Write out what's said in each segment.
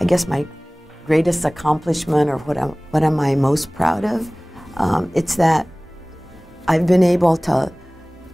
I guess my greatest accomplishment or what, am, what am I most proud of? Um, it's that I've been able to,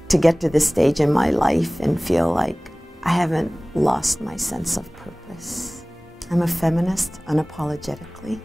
to get to this stage in my life and feel like I haven't lost my sense of purpose. I'm a feminist unapologetically.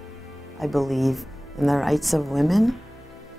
I believe in the rights of women.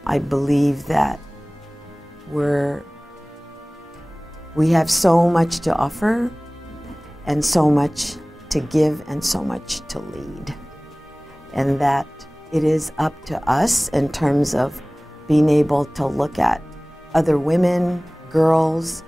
I believe that we're, we have so much to offer and so much to give and so much to lead. And that it is up to us in terms of being able to look at other women, girls,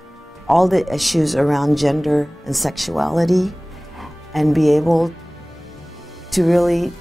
all the issues around gender and sexuality, and be able to really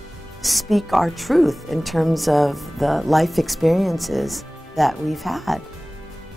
speak our truth in terms of the life experiences that we've had,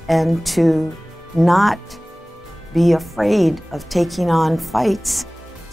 and to not be afraid of taking on fights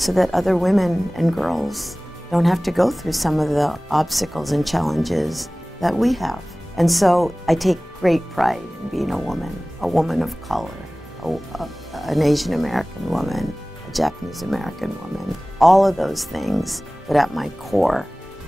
so that other women and girls don't have to go through some of the obstacles and challenges that we have. And so I take great pride in being a woman, a woman of color, a, a, an Asian American woman, a Japanese American woman, all of those things. But at my core,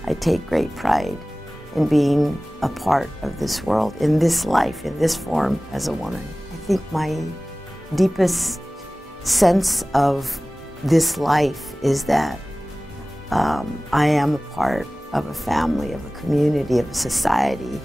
I take great pride in being a part of this world, in this life, in this form as a woman. I think my deepest sense of this life is that um, I am a part of a family, of a community, of a society,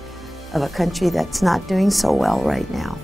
of a country that's not doing so well right now.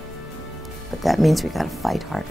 But that means we got to fight harder.